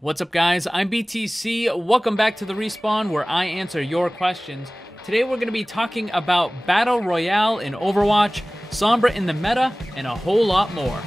What's up guys, I'm BTC, welcome back to The Respawn where I answer your questions. Today we're going to be talking about Battle Royale in Overwatch, Sombra in the meta, and a whole lot more.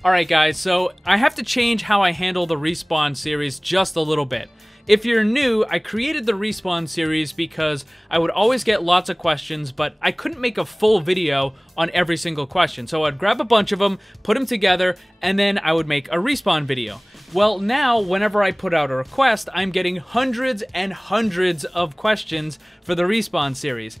Alright guys, so I have to change how I handle the Respawn series just a little bit. If you're new, I created the Respawn series because I would always get lots of questions, but I couldn't make a full video on every single question. So I'd grab a bunch of them, put them together, and then I would make a Respawn video. Well, now, whenever I put out a request, I'm getting hundreds and hundreds of questions for the Respawn series.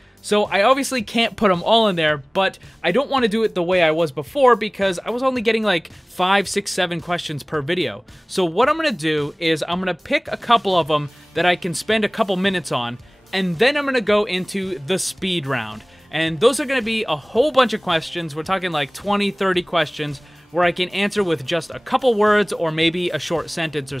So I obviously can't put them all in there, but I don't want to do it the way I was before because I was only getting like five, six, seven questions per video. So what I'm going to do is I'm going to pick a couple of them that I can spend a couple minutes on, and then I'm going to go into the speed round. And those are going to be a whole bunch of questions. We're talking like 20, 30 questions where I can answer with just a couple words or maybe a short sentence or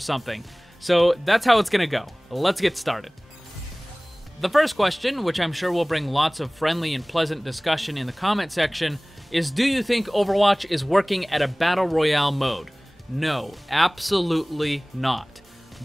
something. So that's how it's going to go. Let's get started. The first question, which I'm sure will bring lots of friendly and pleasant discussion in the comment section, is do you think Overwatch is working at a Battle Royale mode? No, absolutely not.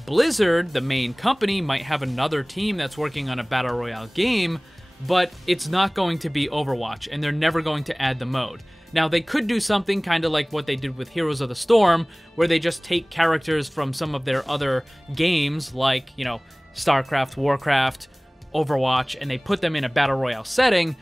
Blizzard, the main company, might have another team that's working on a Battle Royale game, but it's not going to be Overwatch, and they're never going to add the mode. Now, they could do something kind of like what they did with Heroes of the Storm, where they just take characters from some of their other games, like, you know, StarCraft, Warcraft, Overwatch and they put them in a battle royale setting,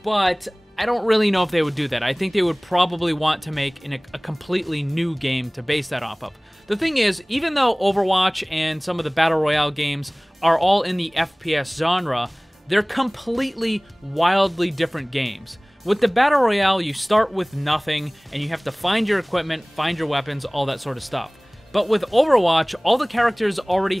but I don't really know if they would do that. I think they would probably want to make a, a completely new game to base that off of. The thing is, even though Overwatch and some of the battle royale games are all in the FPS genre, they're completely wildly different games. With the Battle Royale, you start with nothing, and you have to find your equipment, find your weapons, all that sort of stuff. But with Overwatch, all the characters already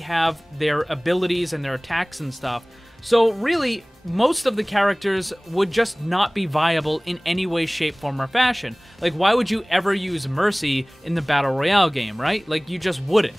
have their abilities and their attacks and stuff, so really, most of the characters would just not be viable in any way, shape, form, or fashion. Like, why would you ever use Mercy in the Battle Royale game, right? Like, you just wouldn't.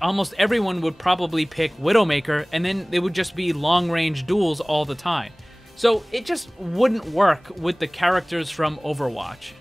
Almost everyone would probably pick Widowmaker, and then they would just be long-range duels all the time. So it just wouldn't work with the characters from Overwatch.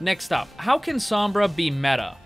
Next up, how can Sombra be meta?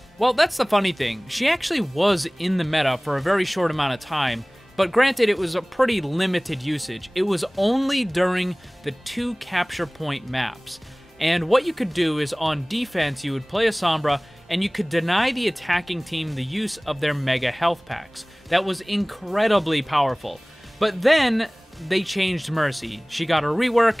Well, that's the funny thing. She actually was in the meta for a very short amount of time, but granted, it was a pretty limited usage. It was only during the two capture point maps. And what you could do is on defense, you would play a Sombra, and you could deny the attacking team the use of their mega health packs. That was incredibly powerful. But then they changed Mercy. She got a rework,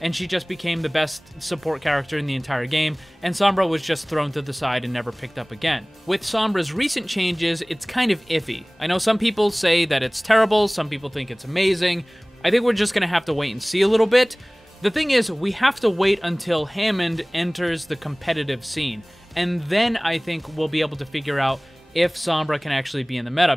and she just became the best support character in the entire game, and Sombra was just thrown to the side and never picked up again. With Sombra's recent changes, it's kind of iffy. I know some people say that it's terrible, some people think it's amazing. I think we're just to have to wait and see a little bit. The thing is, we have to wait until Hammond enters the competitive scene, and then I think we'll be able to figure out if Sombra can actually be in the meta,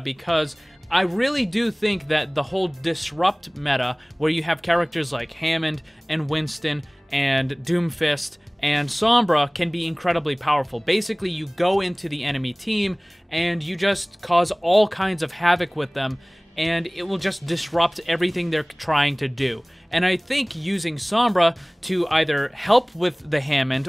because I really do think that the whole disrupt meta, where you have characters like Hammond and Winston and Doomfist and Sombra, can be incredibly powerful. Basically, you go into the enemy team and you just cause all kinds of havoc with them, and it will just disrupt everything they're trying to do. And I think using Sombra to either help with the Hammond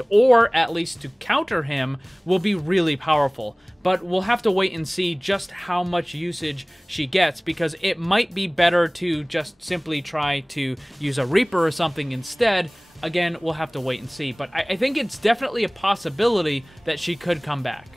or at least to counter him will be really powerful. But we'll have to wait and see just how much usage she gets because it might be better to just simply try to use a Reaper or something instead. Again, we'll have to wait and see. But I, I think it's definitely a possibility that she could come back.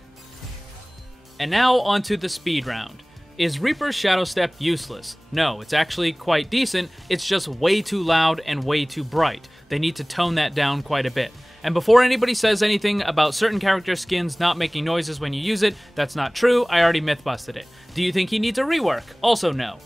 And now onto the speed round. Is Reaper's Shadow Step useless? No, it's actually quite decent, it's just way too loud and way too bright. They need to tone that down quite a bit. And before anybody says anything about certain character skins not making noises when you use it, that's not true, I already myth busted it. Do you think he needs a rework? Also no.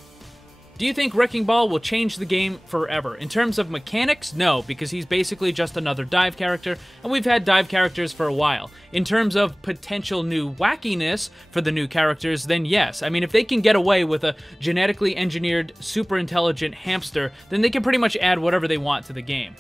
Do you think Wrecking Ball will change the game forever? In terms of mechanics, no, because he's basically just another dive character, and we've had dive characters for a while. In terms of potential new wackiness for the new characters, then yes. I mean, if they can get away with a genetically engineered, super intelligent hamster, then they can pretty much add whatever they want to the game.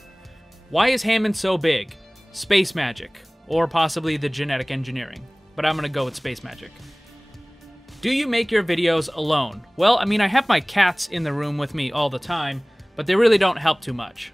Why is Hammond so big? Space magic, or possibly the genetic engineering. But I'm gonna go with space magic. Do you make your videos alone? Well, I mean, I have my cats in the room with me all the time, but they really don't help too much.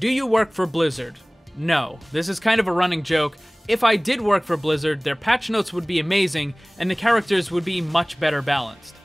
Do you work for Blizzard? No. This is kind of a running joke. If I did work for Blizzard, their patch notes would be amazing, and the characters would be much better balanced.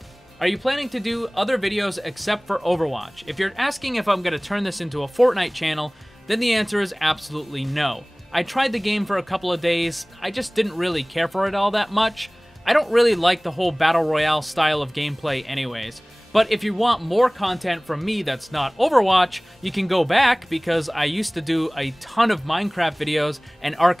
Are you planning to do other videos except for Overwatch? If you're asking if I'm going to turn this into a Fortnite channel, then the answer is absolutely no. I tried the game for a couple of days, I just didn't really care for it all that much. I don't really like the whole Battle Royale style of gameplay anyways. But if you want more content from me that's not Overwatch, you can go back because I used to do a ton of Minecraft videos and Ark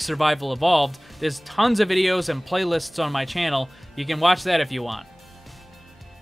Survival Evolved. There's tons of videos and playlists on my channel. You can watch that if you want.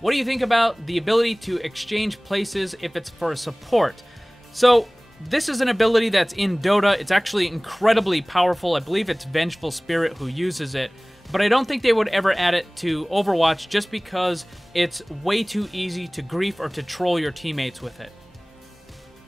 What do you think about the ability to exchange places if it's for support? So, this is an ability that's in Dota. It's actually incredibly powerful. I believe it's Vengeful Spirit who uses it. But I don't think they would ever add it to Overwatch just because it's way too easy to grief or to troll your teammates with it.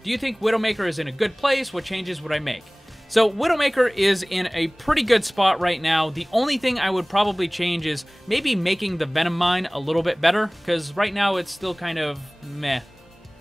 Do you think Widowmaker is in a good place? What changes would I make? So Widowmaker is in a pretty good spot right now. The only thing I would probably change is maybe making the Venom Mine a little bit better, because right now it's still kind of meh.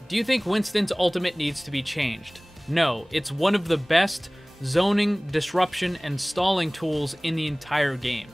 Do you think Winston's ultimate needs to be changed? No, it's one of the best zoning, disruption, and stalling tools in the entire game.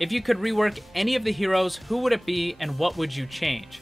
If you could rework any of the heroes, who would it be and what would you change?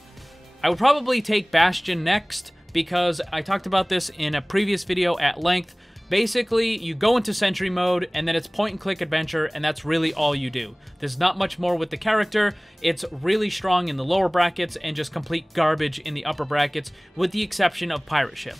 I would probably take Bastion next because I talked about this in a previous video at length. Basically, you go into Sentry mode, and then it's point-and-click adventure, and that's really all you do. There's not much more with the character. It's really strong in the lower brackets, and just complete garbage in the upper brackets, with the exception of Pirate Ship.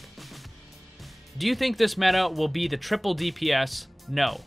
Do you think this meta will be the triple DPS? No.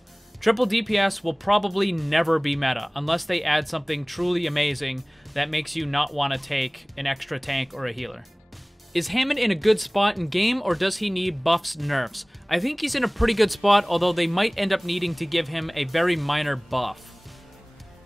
Triple DPS will probably never be meta, unless they add something truly amazing that makes you not want to take an extra tank or a healer. Is Hammond in a good spot in game, or does he need buffs, nerfs? I think he's in a pretty good spot, although they might end up needing to give him a very minor buff.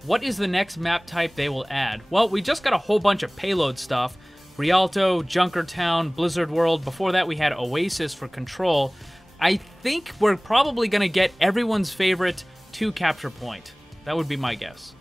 What is the next map type they will add? Well, we just got a whole bunch of payload stuff. Rialto, Junkertown, Blizzard World. Before that, we had Oasis for Control. I think we're probably going to get everyone's favorite 2 capture point. That would be my guess.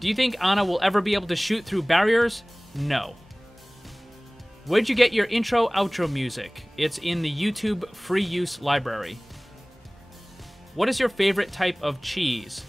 Do you think Ana will ever be able to shoot through barriers? No. Where'd you get your intro outro music? It's in the YouTube free use library. What is your favorite type of cheese?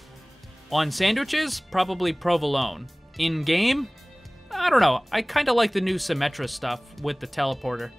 On sandwiches, probably provolone. In game, I don't know. I kind of like the new Symmetra stuff with the teleporter.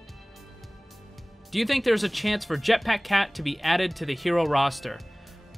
Do you think there's a chance for Jetpack Cat to be added to the hero roster?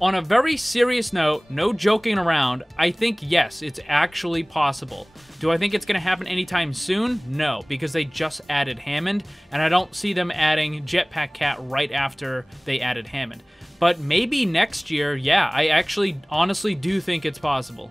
On a very serious note, no joking around, I think yes, it's actually possible. Do I think it's going to happen anytime soon? No, because they just added Hammond, and I don't see them adding Jetpack Cat right after they added Hammond. But maybe next year, yeah, I actually honestly do think it's possible.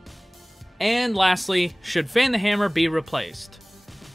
And lastly, should Fan the Hammer be replaced?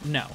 No.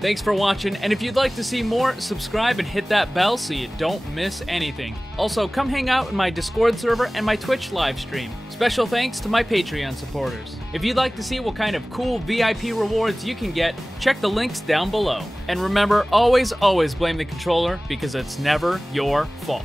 Thanks for watching, and if you'd like to see more, subscribe and hit that bell so you don't miss anything. Also, come hang out in my Discord server and my Twitch live stream. Special thanks to my Patreon supporters. If you'd like to see what kind of cool VIP rewards you can get, check the links down below. And remember, always, always blame the controller because it's never your fault.